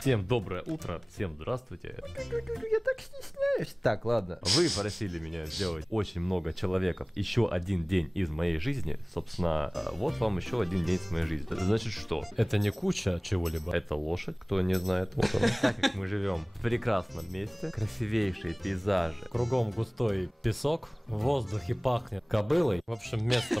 Всем доброе утро, всем здравствуйте. Я так стесняюсь. Так, ладно. Вы просили меня сделать очень много человеков. Еще один день из моей жизни. Собственно, а, вот вам еще один день из моей жизни. Это значит что? Это не куча чего-либо. Это лошадь, кто не знает. Вот она. Так как мы живем в прекрасном месте, красивейшие пейзажи. Кругом густой песок, в воздухе пахнет кобылой. В общем, место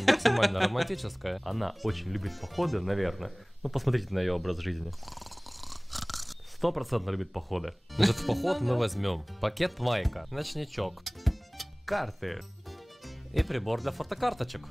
максимально романтическое. Она очень любит походы, наверное. Ну, посмотрите на ее образ жизни. Стопроцентно любит походы. Значит, в поход мы возьмем пакет майка, ночничок Карты. и прибор для фотокарточек.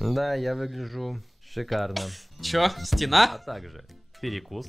Да, я выгляжу шикарно. Чё, А стена? также перекус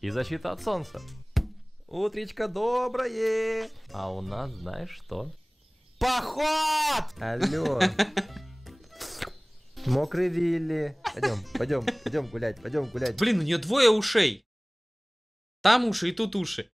и защита от солнца. Утречка доброе! А у нас, знаешь что? Поход! Алло. Мокрый Вилли. Пойдем, пойдем, пойдем гулять, пойдем гулять. Блин, у нее двое ушей. Там уши и тут уши.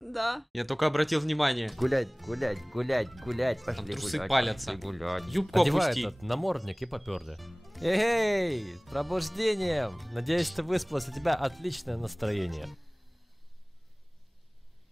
Да. Я только обратил внимание. Гулять, гулять, гулять, гулять. Пошли Там трусы гулять, палятся. Пошли гулять. Юбку Одевай опусти. этот намордник и поперли. Эй, с пробуждением! Надеюсь, ты выспалась, у тебя отличное настроение.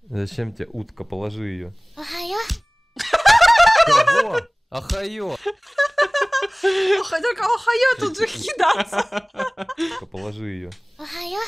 Зачем тебе утка? Положи ее. Ахайо? Ахайо! Только охайо тут же кидаться. Положи ее. Охайо.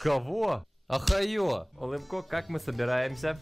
Кого? Охайо. Улыбко, как мы собираемся?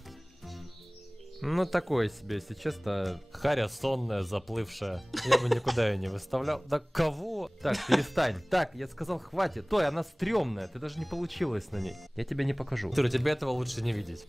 Ну, такое себе, если честно. Харя сонная, заплывшая. Я бы никуда ее не выставлял. Да кого? Так, перестань. Так, я сказал, хватит. Той, она стрёмная. Ты даже не получилась на ней. Я тебя не покажу. Тур, тебе этого лучше не видеть.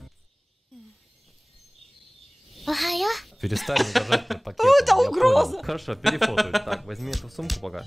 Перестань угрожать мне пакетом. это я угроза. понял. Хорошо, перефотуй. Так, возьми эту сумку пока.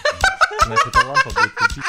Значит, эта лампа будет кипить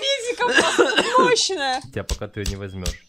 Физика просто мощная. тебя, пока ты ее не возьмешь.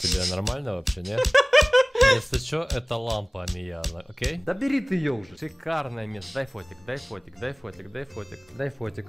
Тебе нормально вообще, нет? Если что, это лампа Мияна, окей? Да бери ты ее уже. Шикарное место. Дай фотик, дай фотик, дай фотик, дай фотик, дай фотик.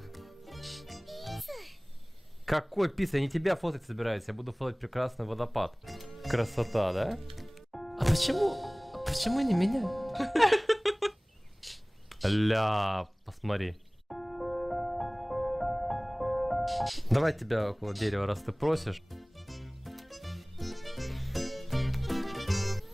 Какой пис? Я не тебя фотать собираюсь, я буду фотать прекрасный водопад. Красота, да? А почему? Почему не меня? Ля, посмотри. Давай тебя около дерева, раз ты просишь.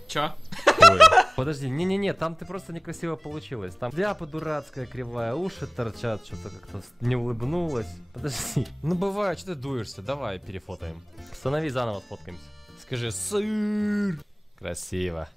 Чё? Ой, подожди, не-не-не, там ты просто некрасиво получилось. Там ляпа дурацкая, кривая, уши торчат, что-то как-то не улыбнулась. Подожди. Ну бывает, что ты дуешься, давай перефотаем. Станови заново сфоткаемся. Скажи сыр. Красиво.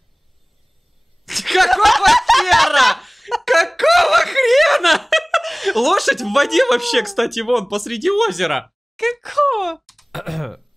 Какого хера? Какого хрена? Лошадь в воде вообще, кстати, вон, посреди озера. Какого?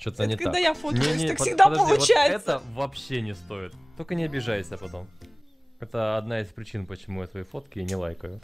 Что-то не когда так. я фоткаюсь, Не-не, так под- всегда подожди, вот получается. это вообще не стоит. Только не обижайся потом. Это одна из причин, почему я твои фотки не лайкаю.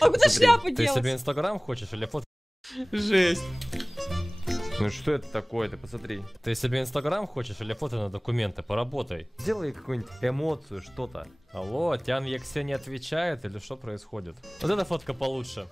А куда шляпу Ты себе инстаграм хочешь или фото? Жесть. Ну что это такое? Ты посмотри. Ты себе инстаграм хочешь или фото на документы? Поработай. Сделай какую-нибудь эмоцию, что-то. Алло, Тян Ексе не отвечает или что происходит? Вот эта фотка получше.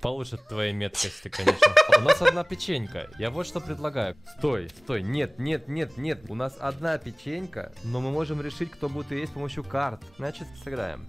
Получше твоей меткости, конечно. У нас одна печенька. Я вот что предлагаю. Стой, стой, нет, нет, нет, нет. У нас одна печенька, но мы можем решить, кто будет есть с помощью карт. Значит, сыграем.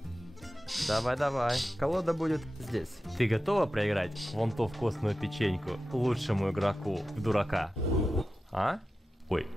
Давай, давай. Колода будет здесь. Ты готова проиграть вон ту вкусную печеньку лучшему игроку в дурака? А? Ой.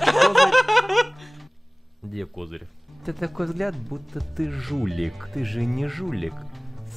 Козырь. Где козырь? Ты такой взгляд, будто ты жулик. Ты же не жулик.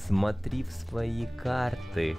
Смотри в свои карты.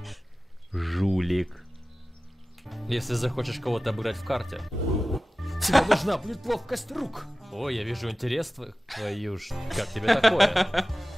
Жулик. Если захочешь кого-то обыграть в карте, тебе нужна будет ловкость рук. Ой, я вижу интерес тв- твою ж. Как тебе такое?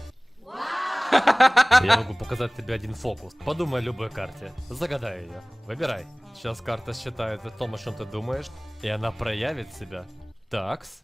Я могу показать тебе один фокус. Подумай о любой карте. Загадай ее. Выбирай. Сейчас карта считает о том, о чем ты думаешь, и она проявит себя. Такс.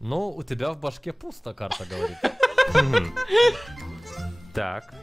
Ну, у тебя в башке пусто, карта говорит. Так.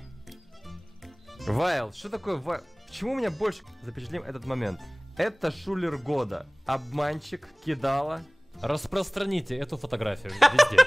Вайл, что такое Вайл? Почему меня больше запечатлим этот момент? Это шулер года. Обманщик, кидала. Распространите эту фотографию везде.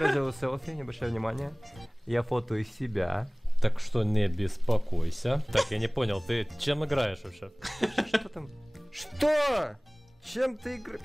Я сделаю селфи, небольшое внимание. Я фотою себя. Так что не беспокойся. Так, я не понял, ты чем играешь вообще? Что там? Что? Чем ты играешь?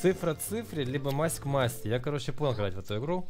Цифра цифре, либо масть к масти. Я, короче, понял играть в эту игру.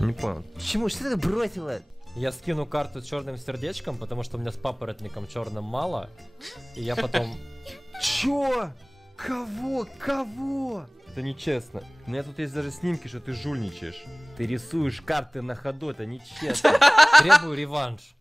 Не понял. Почему? Что ты бросила? Я скину карту с черным сердечком, потому что у меня с папоротником черным мало. И я потом... Чё? Кого? Кого? Это нечестно. У меня тут есть даже снимки, что ты жульничаешь. Ты рисуешь карты на ходу, это нечестно. Требую реванш.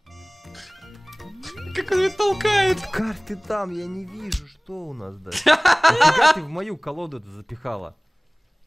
Как он меня толкает. Карты там, я не вижу, что у нас даже. Нифига ты в мою колоду это запихала.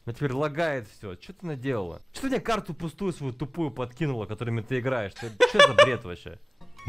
А теперь лагает все. Что ты наделала? Что ты мне карту пустую свою тупую подкинула, которыми ты играешь? Что за бред вообще?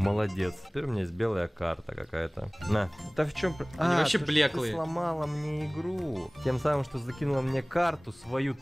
Молодец. Теперь у меня есть белая карта какая-то. На. Да в чем... Они вообще ты, блеклые. Ты сломала мне игру. Тем самым, что закинула мне карту свою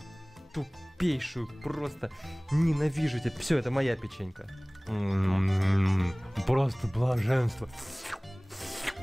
тупейшую. Просто ненавижу тебя. Все, это моя печенька. М, Просто блаженство.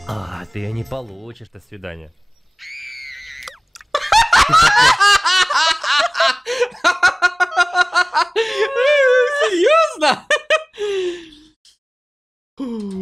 А, ты ее не получишь. До свидания. Серьезно?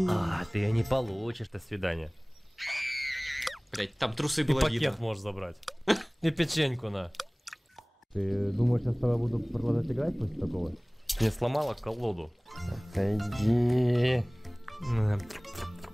А, ты не получишь. До свидания. Блять, там трусы И было пакет видно. можешь забрать. И печеньку на. Ты думаешь, я с тобой буду продолжать играть после такого? Не сломала колоду. Отойди.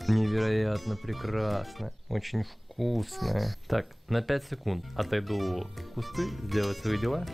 Невероятно прекрасно. Очень вкусно. Так, на 5 секунд отойду в кусты, сделать свои дела.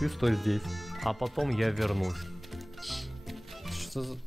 Ты стой здесь. А потом я вернусь. Что за...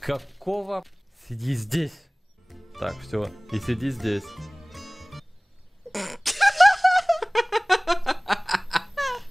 Какого... Сиди здесь. Так, все. И сиди здесь.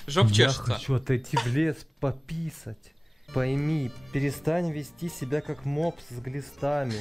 Жоп Я чешется. хочу отойти в лес пописать. Пойми, перестань вести себя как мопс с глистами.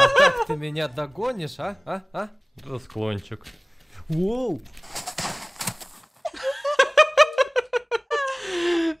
А как ты меня догонишь, а? А? А? Склончик. Воу!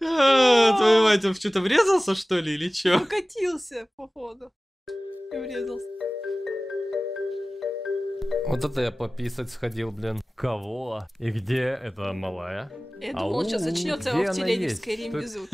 А, Твою мать, он в что-то врезался, что ли, или чё? Покатился, походу. И врезался. Вот это я пописать сходил, блин. Кого? И где эта малая? Я Ау, думал, сейчас начнется где в телеге в везут.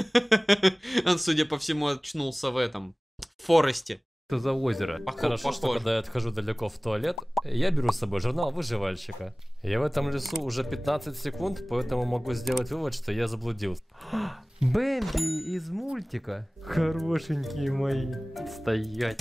Он, судя по всему, очнулся в этом. В Форесте. Что за озеро? Похож- Хорошо, что похож. когда я отхожу далеко в туалет, я беру с собой журнал выживальщика. Я в этом лесу уже 15 секунд, поэтому могу сделать вывод, что я заблудился. Бэмби из мультика. Хорошенькие мои. Стоять.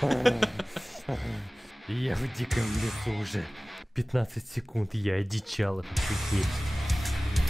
Я в диком лесу уже. 15 секунд, я одичала, хочу есть.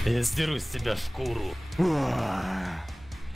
Я сдеру с тебя шкуру.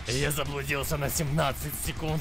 Я заблудился на 17 секунд.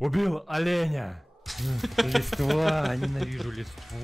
Убил оленя. Листва, ненавижу листву.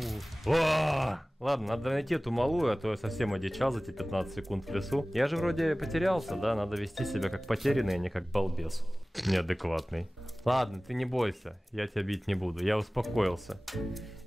О! Ладно, надо найти эту малую, а то я совсем одичал за эти 15 секунд в лесу. Я же вроде потерялся, да? Надо вести себя как потерянный, а не как балбес. Неадекватный. Ладно, ты не бойся, я тебя бить не буду, я успокоился.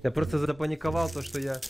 Я просто запаниковал то, что я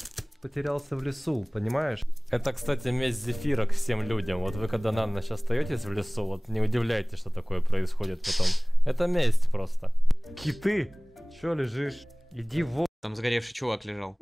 потерялся в лесу, понимаешь? Это, кстати, месть зефира к всем людям. Вот вы когда на ночь остаетесь в лесу, вот не удивляйтесь, что такое происходит потом. Это месть просто. Киты, чё лежишь? Иди в Там сгоревший чувак лежал.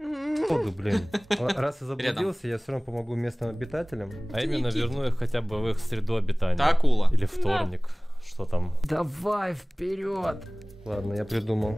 воду, блин. Раз я Рядом. заблудился, я все равно помогу местным обитателям. А именно верну их хотя бы в их среду обитания. Та акула. Или вторник. Что там? Давай вперед! Ладно, я придумал.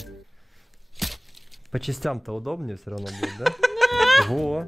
По частям-то удобнее все равно будет, да? Во!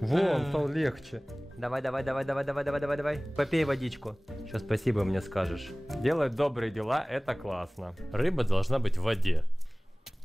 Во, он стал легче. Давай, давай, давай, давай, давай, давай, давай, давай. Попей водичку. Сейчас спасибо мне скажешь. Делать добрые дела это классно. Рыба должна быть в воде.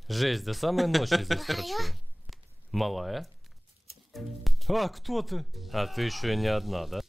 Жесть, до самой ночи здесь торчу. Малая? А, кто ты? А, ты еще и не одна, да?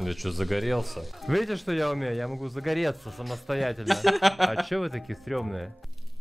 Я что, загорелся? Видите, что я умею? Я могу загореться самостоятельно. А че вы такие стрёмные?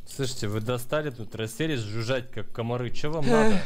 Слышите, вы достали тут, расселись жужжать, как комары. Че вам надо?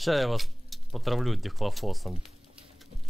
Сейчас я вас потравлю дихлофосом.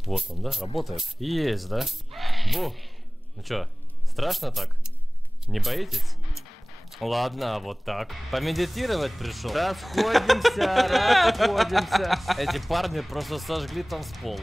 Вот он, да? Работает? Есть, да? Бу! Ну чё, страшно так? Не боитесь? Ладно, вот так. Помедитировать пришел. Расходимся, расходимся. Эти парни просто сожгли танцпол.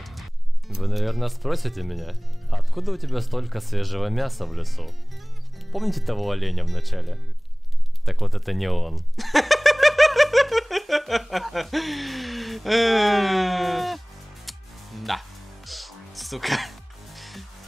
Вы, наверное, спросите меня, откуда у тебя столько свежего мяса в лесу? Помните того оленя в начале? Так вот это не он. Да. Сука.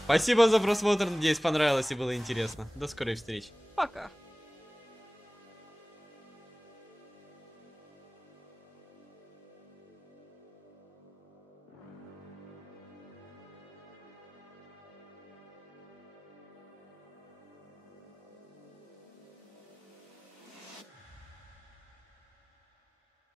Спасибо за просмотр, надеюсь понравилось и было интересно. До скорой встречи. Пока.